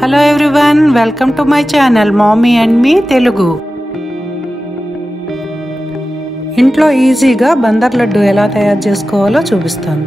Hello everyone welcome to my channel mummy and me Telugu ఇంట్లో ఈజీగా బందర్ లడ్డు ఎలా తయారు చేసుకోవాలో చూపిస్తాను.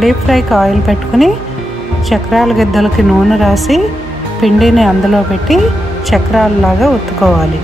డీప్ ఫ్రైకి ఆయిల్ పెట్టుకుని చక్రాల గిద్దలకి నూనె రాసి పిండిని అందులో పెట్టి చక్రాలలాగా ఉత్తుకోవాలి.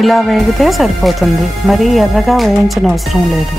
ఇలా వేగితే సరిపోతుంది. మరీ ఎర్రగా వేయించిన అవసరం లేదు.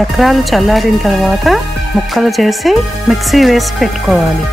చక్రాలు చల్లారిన తర్వాత ముక్కలు చేసి మిక్సీ వేసి పెట్టుకోవాలి.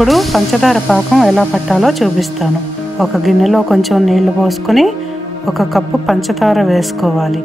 ఇప్పుడు పంచదార పాకం ఎలా పట్టాలో చూపిస్తాను. ఒక గిన్నెలో కొంచెం నీళ్ళు పోసుకొని ఒక కప్పు పంచదార వేసుకోవాలి.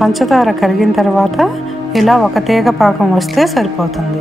పంచదార కరిగిన తర్వాత ఇలా ఒక తీగ పాకం వస్తే సరిపోతుంది.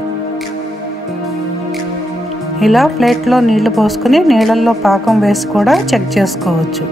ఇలా ప్లేట్లో నీళ్ళు పోసుకొని నీళ్ళల్లో పాకం వేసి కూడా చెక్ చేసుకోవచ్చు.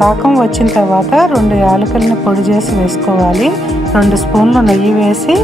పాకం వచ్చిన తర్వాత రెండు యాలకులను పొడి చేసి వేసుకోవాలి. రెండు స్పూన్లు నెయ్యి వేసి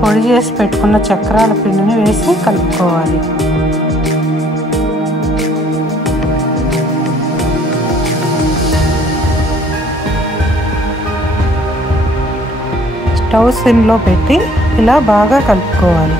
పొడి చేసి పెట్టుకున్న చక్రాల పిండిని వేసి కలుపుకోవాలి. స్టవ్ సిన్లో పెట్టి ఇలా బాగా కలుపుకోవాలి.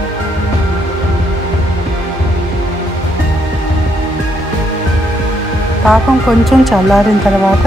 పాకం కొంచెం చల్లారిన తర్వాత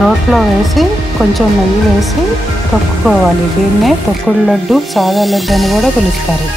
రోట్లో వేసి కొంచెం నెయ్యి వేసి తొక్కుకోవాలి. దీన్నే తొక్కుడు లడ్డు సాదా లడ్డు అని కూడా పిలుస్తారు.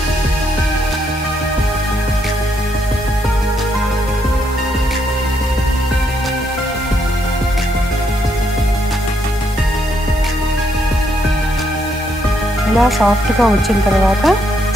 ఇలా సాఫ్ట్గా వచ్చిన తర్వాత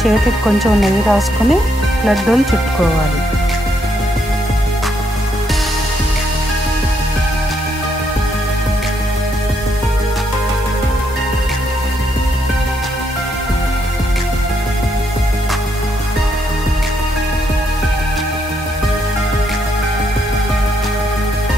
చేతికి కొంచెం నెయ్యి రాసుకొని లడ్డూలు చుట్టుకోవాలి.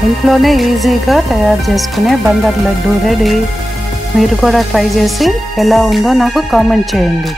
ఇంట్లోనే ఈజీగా తయారు చేసుకునే బందర్ లడ్డు రెడీ. మీరు కూడా ట్రై చేసి ఎలా ఉందో నాకు కామెంట్ చేయండి.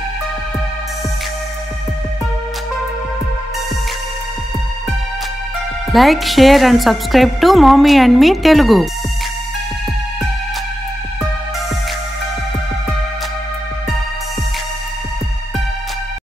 Like share and subscribe to mummy and me Telugu.